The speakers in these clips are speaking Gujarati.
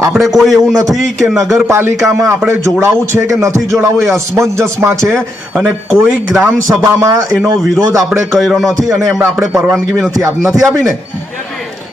આપણે કોઈ એવું નથી કે નગરપાલિકામાં આપણે જોડાવું છે કે નથી જોડાવું એ અસમંજસમાં છે અને કોઈ ગ્રામ સભામાં એનો વિરોધ આપણે કર્યો નથી અને એમણે આપણે પરવાનગી બી નથી આપ, નથી આપીને?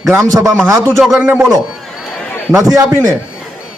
ગ્રામ સભામાં હાથ ઊંચો કરીને બોલો. નથી આપીને?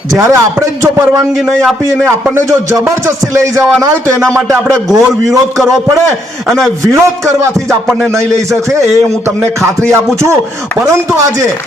જ્યારે આપણે જ જો પરવાનગી નહીં આપી અને આપણને જો જબરજસ્તી લઈ જવાના હોય તો એના માટે આપણે ઘોર વિરોધ કરવો પડે અને વિરોધ કરવાથી જ આપણને નહીં લઈ શકશે એ હું તમને ખાતરી આપું છું. પરંતુ આજે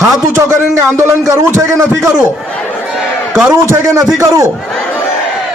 હાથ ઊંચો કરીને આંદોલન કરવું છે કે નથી કરવું? કરવું છે કે નથી કરવું?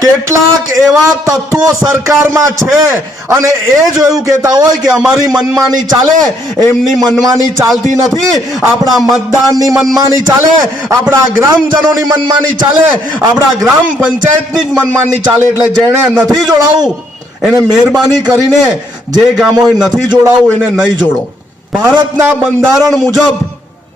કેટલાક એવા તત્વો સરકારમાં છે અને એ જ એવું કહેતા હોય કે અમારી મનમાની ચાલે, એમની મનમાની ચાલતી નથી, આપણા મતદાનની મનમાની ચાલે, આપણા ગ્રામજનોની મનમાની ચાલે, આપણા ગ્રામ પંચાયતની જ મનમાની ચાલે, એટલે જેણે નથી જોડાવું, એને મહેરબાની કરીને જે ગામોએ નથી જોડાવું, એને નહીં જોડો. ભારતના બંધારણ મુજબ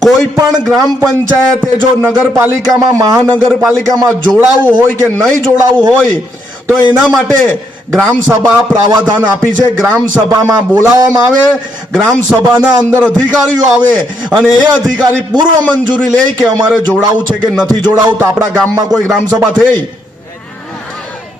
કોઈ પણ ગ્રામ પંચાયતે જો નગરપાલિકામાં, મહાનગરપાલિકામાં જોડાવું હોય કે નહીં જોડાવું હોય, તો એના માટે ગ્રામ સભા પ્રાવધાન આપી છે. ગ્રામ સભામાં બોલાવવામાં આવે, ગ્રામ સભાના અંદર અધિકારીઓ આવે અને એ અધિકારી પૂર્વ મંજૂરી લે કે અમારે જોડાવું છે કે નથી જોડાવું. તો આપણા ગામમાં કોઈ ગ્રામ સભા થઈ?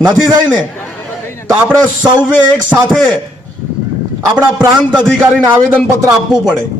નથી થઈ ને? તો આપણે સૌએ એક સાથે આપણા પ્રાંત અધિકારીને આવેદનપત્ર આપવું પડે.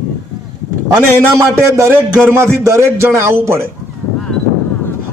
અને એના માટે દરેક ઘરમાંથી દરેક જણે આવવું પડે.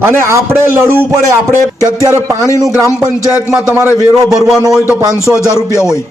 અને આપણે લડવું પડે. આપણે કે અત્યારે પાણીનું ગ્રામ પંચાયતમાં તમારે વેરો ભરવાનો હોય તો પાંચસો હજાર રૂપિયા હોય.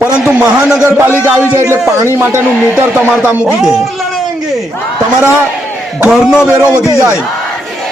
પરંતુ મહાનગરપાલિકા આવી જાય એટલે પાણી માટેનું મીટર તમારે ત્યાં મૂકી દે. તમારા ઘરનો વેરો વધી જાય.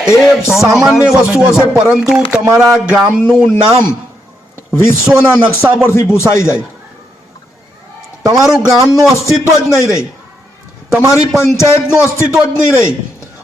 એ સામાન્ય વસ્તુ હશે પરંતુ તમારા ગામનું નામ વિશ્વના નકશા પરથી ભૂસાઈ જાય. તમારું ગામનું અસ્તિત્વ જ નહીં રહે. તમારી પંચાયતનું અસ્તિત્વ જ નહીં રહી.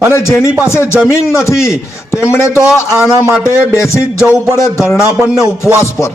અને જેની પાસે જમીન નથી, તેમણે તો આના માટે બેસી જ જવું પડે ધરણા પર ને ઉપવાસ પર.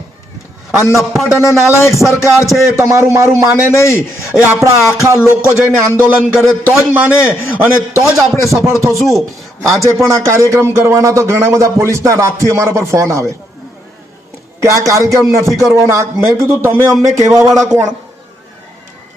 આ નફટ અને નાલાયક સરકાર છે, એ તમારું મારું માને નહીં. એ આપણા આખા લોકો જઈને આંદોલન કરે તો જ માને અને તો જ આપણે સફળ થશું. આજે પણ આ કાર્યક્રમ કરવાના તો ઘણા બધા પોલીસના રાતથી અમારા પર ફોન આવે. કે આ કાર્યક્રમ નથી કરવાનો. મેં કીધું, તમે અમને કહેવાવાળા કોણ?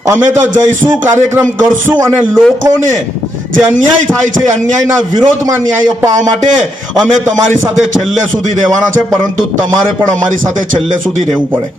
અમે તો જઈશું, કાર્યક્રમ કરશું અને લોકોને જે અન્યાય થાય છે અન્યાયના વિરોધમાં ન્યાય અપાવવા માટે અમે તમારી સાથે છેલ્લે સુધી રહેવાના છે, પરંતુ તમારે પણ અમારી સાથે છેલ્લે સુધી રહેવું પડે.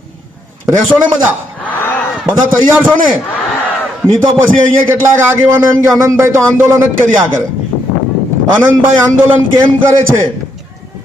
રહેશો ને બધા? બધા તૈયાર છો ને? નહીં તો પછી અહીંયા કેટલાક આગેવાનો એમ કે આનંદભાઈ તો આંદોલન જ કર્યા કરે. આનંદભાઈ આંદોલન કેમ કરે છે?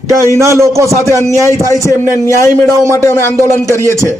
કે અહીંના લોકો સાથે અન્યાય થાય છે, એમને ન્યાય મેળવવા માટે અમે આંદોલન કરીએ છીએ.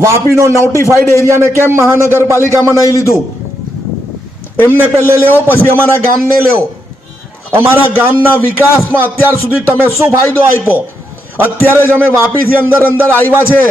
વાપીનો નોટિફાઈડ એરિયાને કેમ મહાનગરપાલિકામાં નહીં લીધું? એમને પહેલે લેવો, પછી અમારા ગામને લેવો. અમારા ગામના વિકાસમાં અત્યાર સુધી તમે શું ફાયદો આપ્યો? અત્યારે જ અમે વાપીથી અંદર અંદર આવ્યા છે.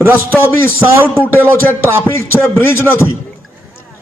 રસ્તો બી સાવ તૂટેલો છે, ટ્રાફિક છે, બ્રિજ નથી.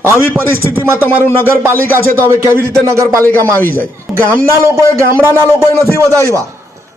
આવી પરિસ્થિતિમાં તમારું નગરપાલિકા છે તો હવે કેવી રીતે નગરપાલિકામાં આવી જાય? ગામના લોકોએ ગામડાના લોકોએ નથી વધાવ્યા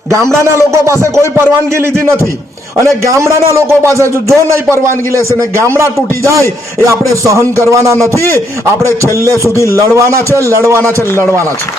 ગામડાના લોકો પાસે કોઈ પરવાનગી લીધી નથી. અને ગામડાના લોકો પાસે જો નહીં પરવાનગી લેશે ને ગામડા તૂટી જાય, એ આપણે સહન કરવાના નથી. આપણે છેલ્લે સુધી લડવાના છે લડવાના છે લડવાના છે.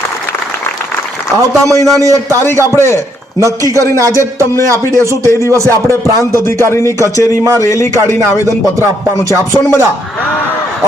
આવતા મહિનાની એક તારીખ આપણે નક્કી કરીને આજે જ તમને આપી દેશું. તે દિવસે આપણે પ્રાંત અધિકારીની કચેરીમાં રેલી કાઢીને આવેદન પત્ર આપવાનું છે. આપશો ને બધા?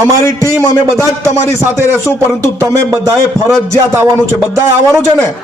અમારી ટીમ, અમે બધા જ તમારી સાથે રહેશું, પરંતુ તમે બધાએ ફરજિયાત આવવાનું છે. બધાએ આવવાનું છે ને?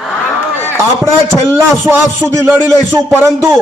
આપણે છેલ્લા શ્વાસ સુધી લડી લઈશું, પરંતુ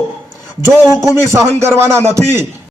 જો હુકુમી સહન કરવાના નથી